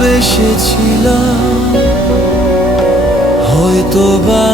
বেসেছিলাম হয়তো বা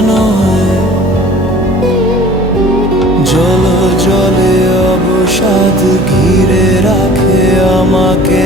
জল জলে অবসাদ ঘিরে রাখে আমাকে।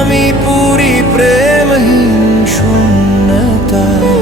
আমি পুরি প্রেমহীন শূন্যতায়।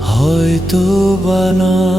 হয়তো বা নয়।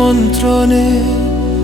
বিরহের আমন্ত্রণে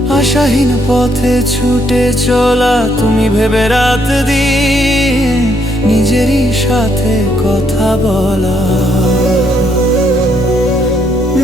আশাহীন পথে ছুটে চলা তুমি ভেবে রাত দিন নিজেরই সাথে কথা বলা।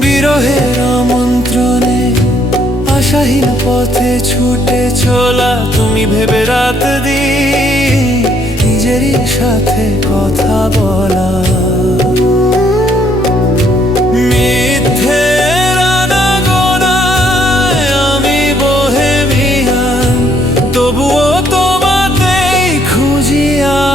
বিরহের আমন্ত্রণে আশাহীন পথে ছুটে চলা তুমি ভেবে রাত দিন নিজেরই সাথে কথা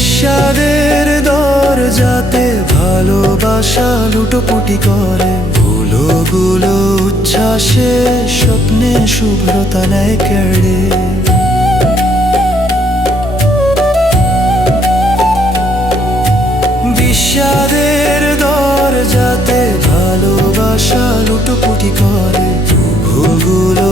বিষাদের দরজাতে ভালোবাসা লুটোপুটি করে। ভুলোগুলো উচ্ছ্বাসে স্বপ্নে শুভ্রতা নেয় কেড়ে।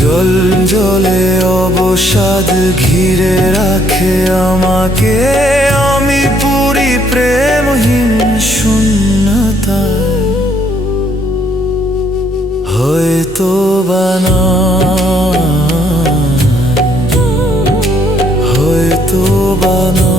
জল জলে অবসাদ ঘিরে রাখে আমাকে। আমি পুরি প্রেমহীন শূন্যতা। হয়তো বানা হয়তো বানা